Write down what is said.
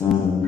Mm.